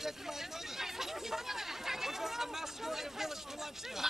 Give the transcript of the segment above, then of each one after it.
You taking my brother? We're going to the village for lunch now.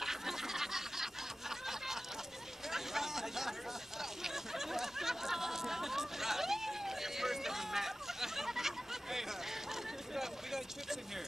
Got, chips in here.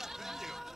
Are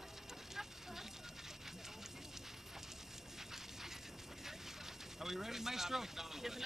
we ready, Maestro? Here it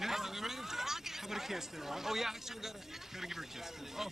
now. Are we ready? How about a kiss there, Ron? Oh, yeah, actually, we gotta. Gotta give her a kiss. Oh.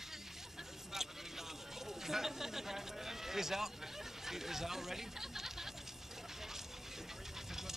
Is Al? Is Al ready?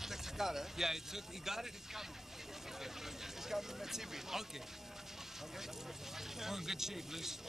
Texacada. Yeah, it took. He got it. It's coming. It's got me Metsibi. Okay. We're in good shape, Liz.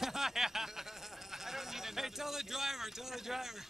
hey, tell the driver. Tell the driver.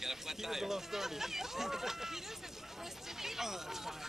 Got a flat tire. Below 30.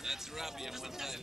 That's Robbie on one side.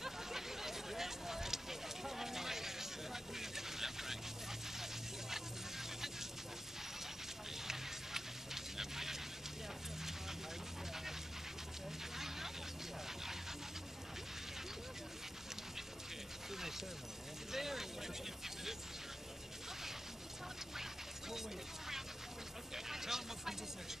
Tell him what pizza section.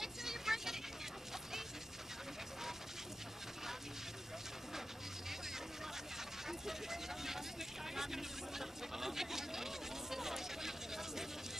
Make sure you break it.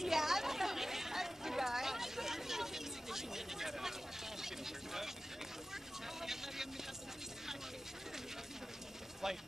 Yeah, that's the guy. Flight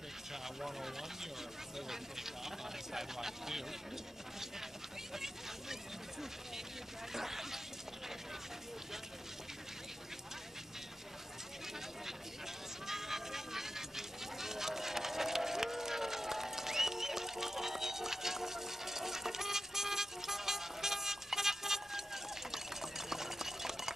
Bridge uh, 101, your forward takeoff on sidewalk 2.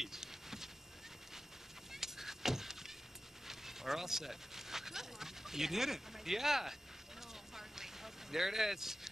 Keys. We're all set. You did it. Yeah, No, hardly. there it is.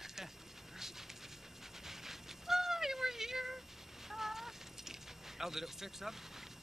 Oh, you were here. Ah. Oh, did it fix up?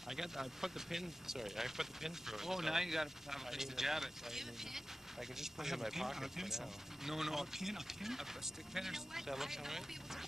I got. I put the pin. Sorry, I put the pin through it. Oh, so now you gotta have I a place need to a- jab it. I, you have a need- pin? I can just I put it have in a my pin, a pocket for pencil. now. No, no, Oh, a pin, a pin. a, a stick pin or You know what? That looks I, I alright? won't be able to.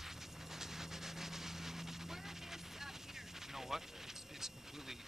Where is uh, Peter? You know what? It's, it's completely.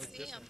I see him.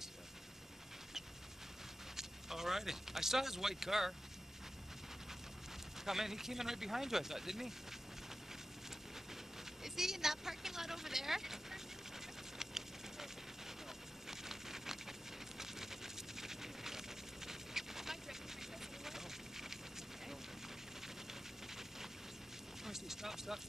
Alrighty. I saw his white car. Oh, Come in. He came in right behind you, I thought, didn't he? Is he in that parking lot over there? Am I drinking like this anymore? Oh, see, stop, stop.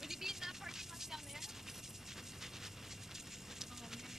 Would he be in that parking lot down there? Oh man.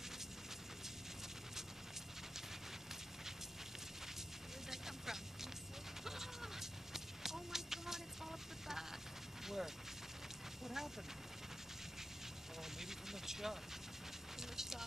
Where did that come from? Oh my god, it's all up the back. Where? What happened? Oh, maybe from the shot. Too much saw.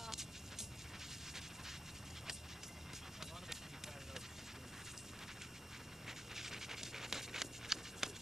A lot of it can be padded up.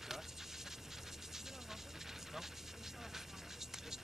Dust? No. Just, just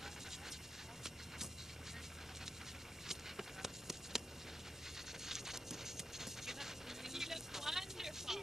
You look wonderful.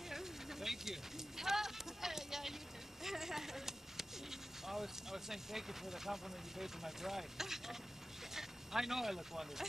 thank you. yeah, you do. I was, I was saying thank you for the compliment you paid to my bride. I know I look wonderful.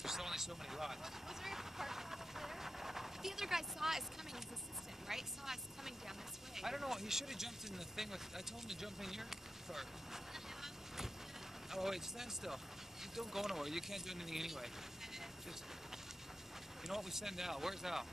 There's only so many lots. Was there a parking there? The other guy saw us coming, his assistant, right? Saw us coming down this way. I don't know. He should have jumped in the thing with. I told him to jump in your car. Uh-huh. Oh wait, stand still. You don't go nowhere. You can't do anything anyway. You know what? We send Al. Where's Al?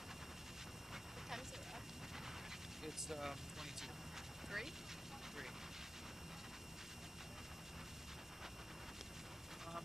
What time is it up? It's uh, 22. Three? Three. Um.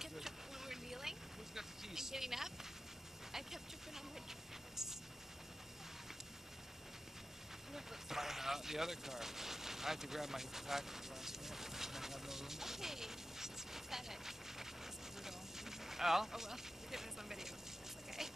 Kept tripping when we were kneeling Who's got the and keys? getting up. I kept tripping on my dress. Mine, uh, the other car. I had to grab my pack last minute. I had no room. Okay, this is pathetic. This is brutal. Al, Oh well, we did this on video. That's okay.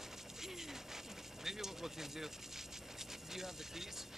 maybe what we can do. Do you have the keys?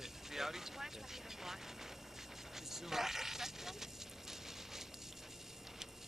The, the Audi? Do you want to try the other block? It's soon. Check them.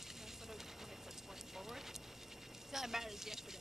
That's what I- when it puts one forward. It's not as bad as yesterday.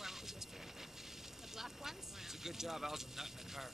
Well, it was yesterday. The black ones? It's a good job Al's a nut in the car.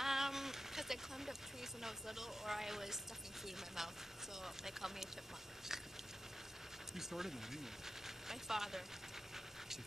Um, because I climbed up trees when I was little, or I was stuffing food in my mouth, so they called me a chipmunk. Who started that anyway? My father,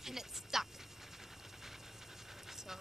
and it stuck. So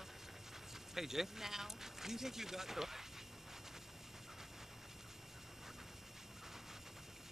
Hey, Jay. now, Do you think you got the...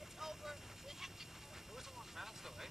it's over. It wasn't long fast, though, eh?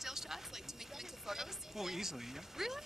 Still shots, like to make them into photos. Oh, easily, yeah. Really?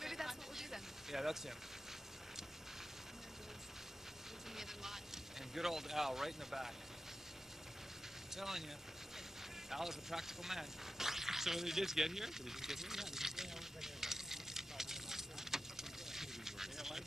Maybe that's what we'll do then. Yeah, that's him. And then those, those in the other lot. And good old Al right in the back. I'm telling you, Al is a practical man. So when they just get here? Did they just get here?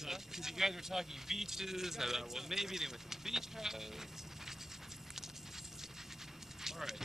Yeah. Because you guys were talking beaches, I thought, well, maybe they went to the beach house. All right.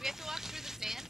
Do we have to walk through the sand?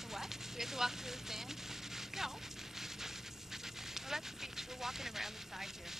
The what? Do we have to walk through the sand? No. Oh, that's the beach. We're walking around the side here.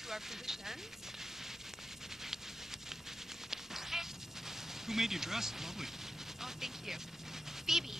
To our positions. Who made your dress? Lovely. Oh, thank you. Phoebe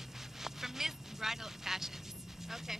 from Ms. Bridal Fashions. Okay.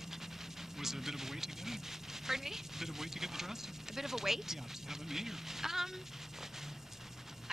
Was it a bit of a wait to get it? Pardon me? A bit of a wait to get the dress? A bit of a wait? Yeah, to have it made or? Um,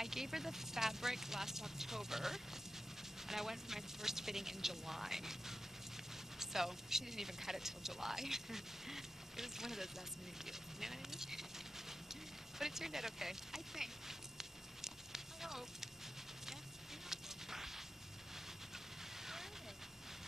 I gave her the fabric last October, and I went for my first fitting in July. So she didn't even cut it till July. it was one of those last minute deals, you know what I mean? But it turned out okay, I think. Hello. Yeah.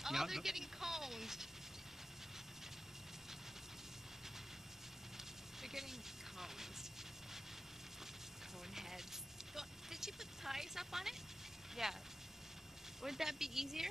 Oh, Yeah, they're the- getting coned. They're getting cones. Cone heads. Did she put ties up on it? Yeah. Would that be easier?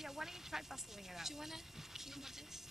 Yeah, why don't you try bustling it up? Do you want to cue with this?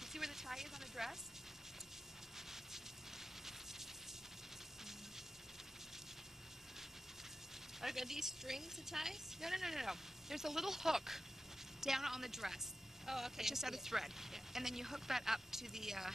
You see where the tie is on the dress? Are these strings the ties? No, no, no, no, no. There's a little hook down on the dress. Oh, okay. It's just out of thread. And then you hook that up to the uh,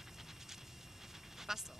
bustle.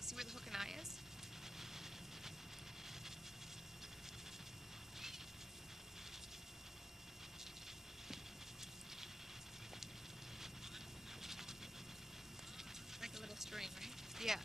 See where the hook and eye is? Like a little string, right? Yeah.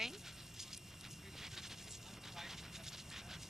Staying?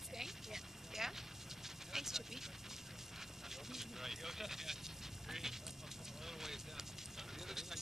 Staying? Yeah. Yeah? Thanks, Chippy.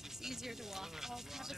It's easier to walk. Oh, have a sip?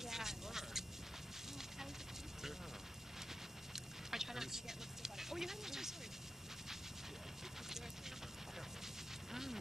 Yeah. I try not to get it. Oh, you have one too, sorry. Mm.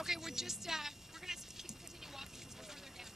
Okay, we're just, uh, we're gonna keep, continue walking because we're further down.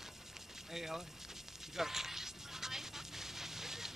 Hey, Ellen. You got it.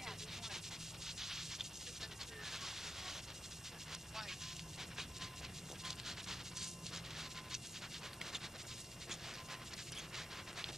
Yeah, there's one. Why?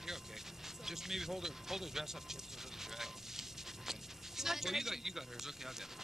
You're okay. Just maybe hold her, hold her dress up, Chip, so it doesn't drag. It's Well, oh, you got, you got hers. Okay, I'll get it.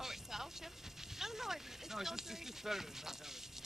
Oh, it fell, Chip? Oh, no, no, it, it's No, it's still just, it's very... just better to not have it.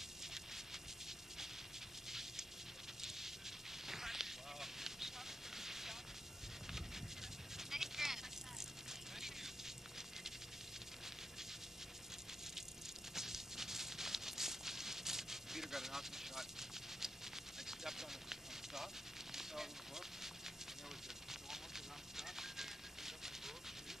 Peter got an awesome shot. I stepped on the, on the top, you saw the book, and there was the storm was around the top. I picked up my book, shoot,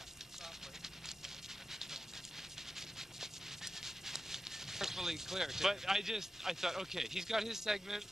yeah, softly. Perfectly clear. But I just, I thought, okay, he's got his segment.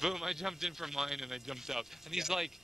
Boom, I jumped in for mine and I jumped out. And he's like,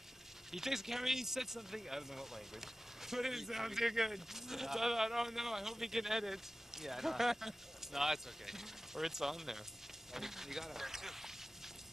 he takes the camera, he said something, I don't know what language. But it didn't too good. So I thought, oh no, I hope he can edit. Yeah, no, no, it's okay. or it's on there. You got it there too.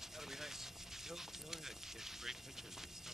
That'll be nice. You'll, you'll get great pictures and stuff.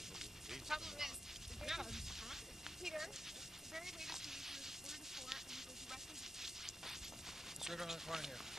Problem is, the very, Peter, the very latest news is a quarter to four, and we go directly It's right around the corner here.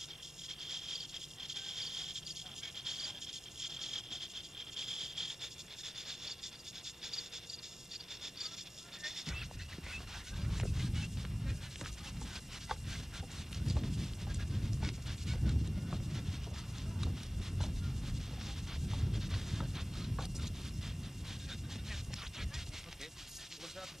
Okay. What's happening?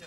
Yeah.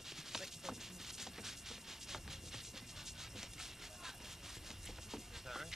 Is that right?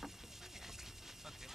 Okay.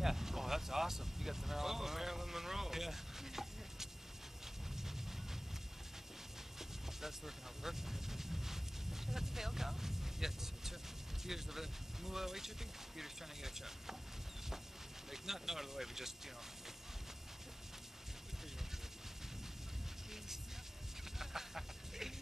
Yeah. Oh, that's awesome. You got the Maryland. Oh, Marilyn Monroe. Yeah. That's working out perfect. Should I let the veil go? Yeah, it's, it's a, Peter's over there. Move out of the way, Chippy. Peter's trying to get a shot. Like, not, not out of the way, but just, you know.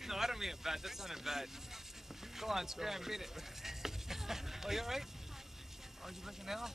no, I don't mean it bad. That sounded bad. Go on, scram, beat it. oh, you alright? Oh, you break a nail?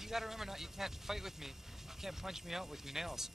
You gotta remember, not you can't fight with me. You can't punch me out with your nails.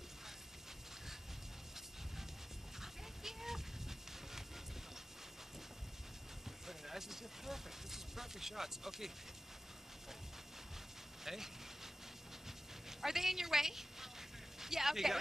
Look at that. This is just perfect. This is perfect shots. Okay. Hey. Are they in your way? Yeah, okay.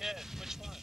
kid? Which one?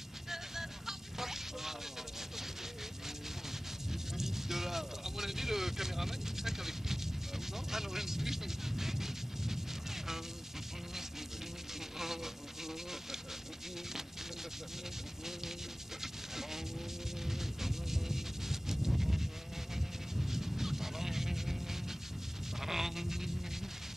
À mon avis, le caméraman il craque avec lui. non Ah non, je ne plus.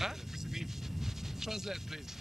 Hein Translate, please.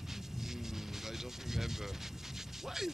Hmm, I don't remember.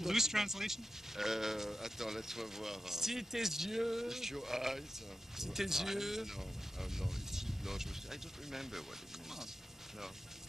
Loose translation? Euh, attends, laisse-moi voir. hein. Si tes yeux. With your eyes. Si tes yeux. No, uh, no, it's, no, it was, I don't remember what it means. No,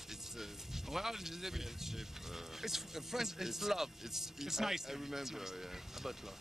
it's uh, je mais friendship. Uh, it's French, it's, it's love. It's, It's I, nice. I remember, It's nice. yeah. About love.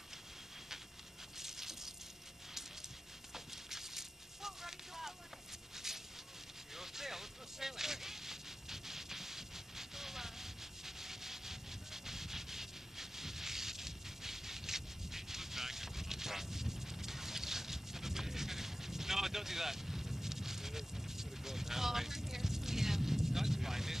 Oh, her hair's clean up. That's fine. It,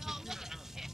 No, look at it.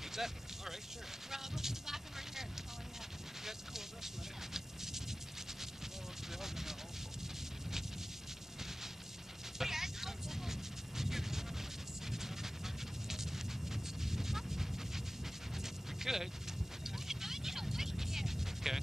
what's that? All right, sure. Rob, look at the back of her hair. It's falling out. That's cool. That's fine. We could. Okay.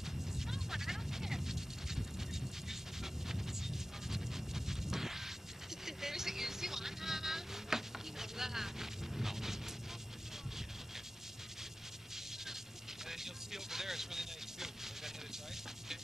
And then you'll see over there, it's really nice too. Like on the other side. Okay.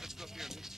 Let's go up here. Let's,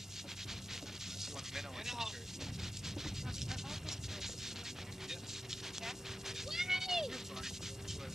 let's see what minnow in the shirt. Yes. You're fine. But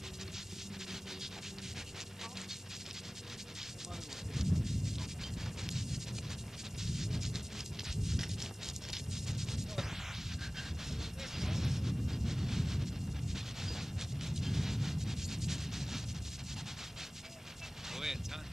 Oh yeah, ton.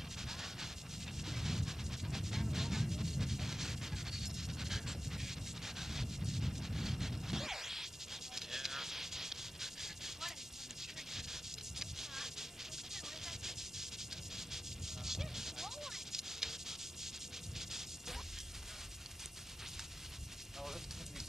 Oh, this is gonna be.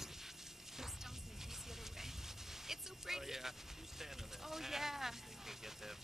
It's so Oh pretty. Yeah. You stand on that. Oh, path, yeah. You can get that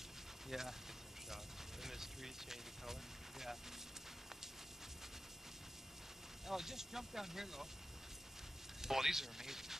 Yeah. some shots. And this trees changing color. Yeah. Oh, just jump down here though. Oh, these are amazing.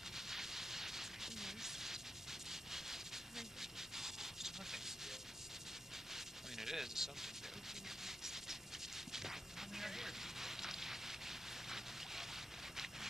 Mm-hmm. Something. I mean, it is it's something. Come in right here.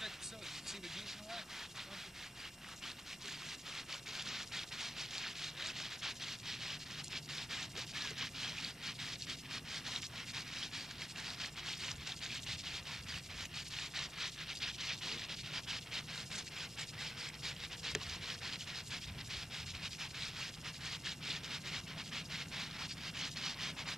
Check this out. You see the geese and all that?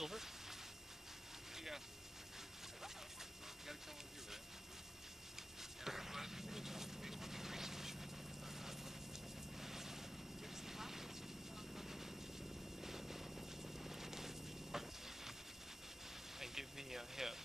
Silver? Yeah. You gotta come over here with it. Yeah, but it's just based on the research. I Yeah, hip.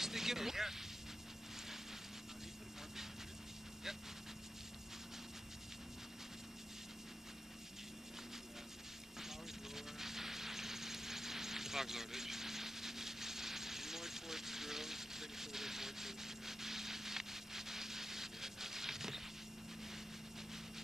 Stick in. Yeah. Yep. The fog's lowered, H. More towards girls, bring shoulder more towards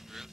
Really?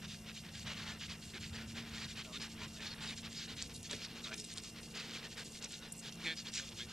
You guys can go the way.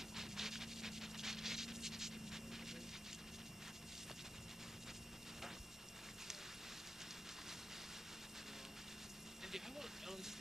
Andy, how about LSD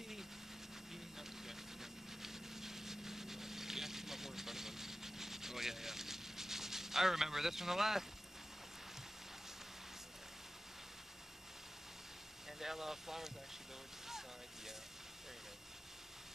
being up together? You have to come up more in front of us. Oh yeah, yeah. I remember this from the last. And the hello flowers actually lower to the side. Yeah, very nice.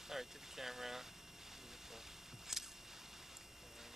Alright, to the camera. Beautiful. Um, and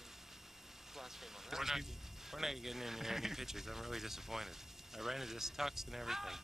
glass frame on that. We're not, we're not getting in here any pictures. I'm really disappointed. I rented this tux and everything.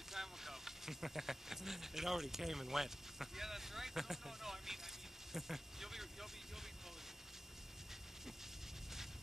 Your time will come. it already came and went. Yeah, that's right. No, no, no. I mean, I mean, you'll be, you'll be, you'll be posing.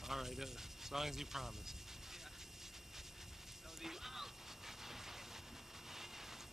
All right, uh, as long as you promise. No, the,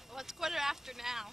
Well, it's quarter after now.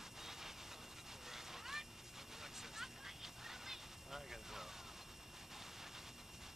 I gotta go.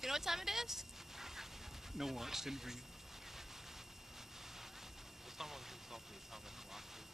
You know what time it is? No watch, didn't bring it. Will someone consult me how much lock is?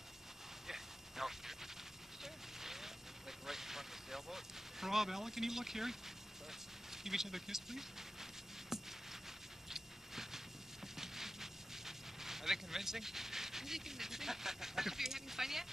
like right in front of the sailboat. Rob, Ella, can you look here? Give each other a kiss, please. Are they convincing? Is it convincing? Are you having fun yet?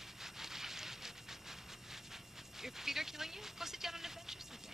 Your feet are killing you? Go sit down on a bench or something.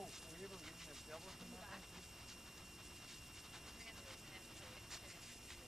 Oh, were you ever using a sailboat from that?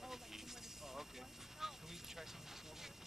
Oh, like somewhere to Oh, okay. Can we try some of the sailboat?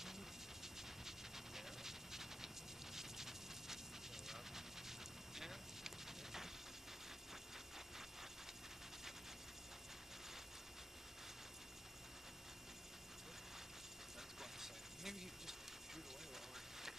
Let's go on the side. Maybe you just shoot away while we're holding it.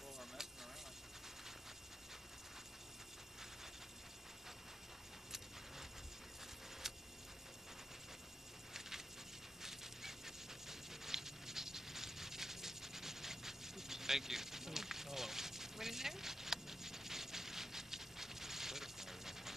While we're messing around. Thank you. Hello. Went in there?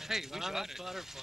Hey, we got it. butterfly.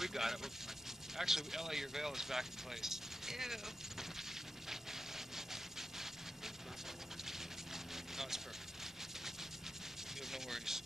We got it. We're fine. Actually, Ella, your veil is back in place. Ew. No, it's perfect. You have no worries.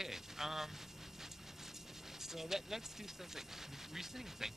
Okay, um, so let, let's do something. Resitting thing.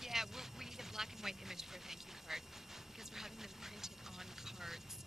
Yeah, we're, we need a black and white image for a thank you card because we're having them printed on cards.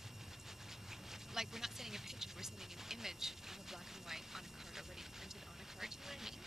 Like we're not sending a picture, we're sending an image of a black and white on a card already printed on a card. You know what I mean?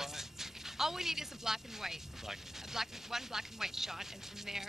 No. All we need is a black and white. Black. A black, one black and white shot, and from there,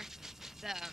the. Um,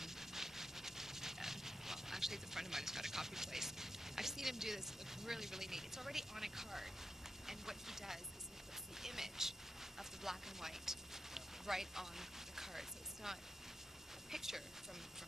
uh, well, actually, it's a friend of mine who's got a copy place. I've seen him do this. It looks really, really neat. It's already on a card, and what he does is he puts the image of the black and white right on the card, so it's not a picture from from.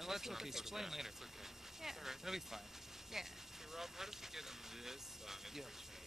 And let's okay. Explain later. It's okay. Yeah. That'll be fine. Yeah. Hey Rob, how does it get on this side Yeah. for change?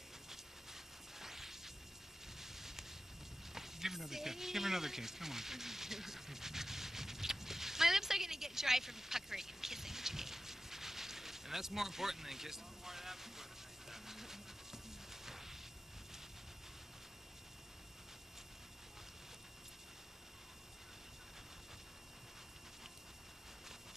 Give her another kiss. Give her another kiss. Come on. My lips are gonna get dry from puckering and kissing, Jay. And that's more important than kissing.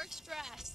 works for.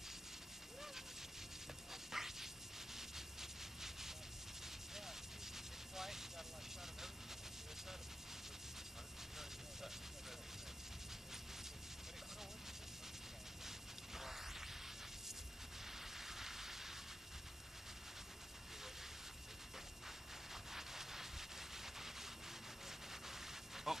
おおおお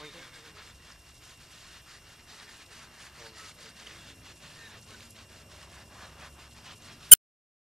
おいおお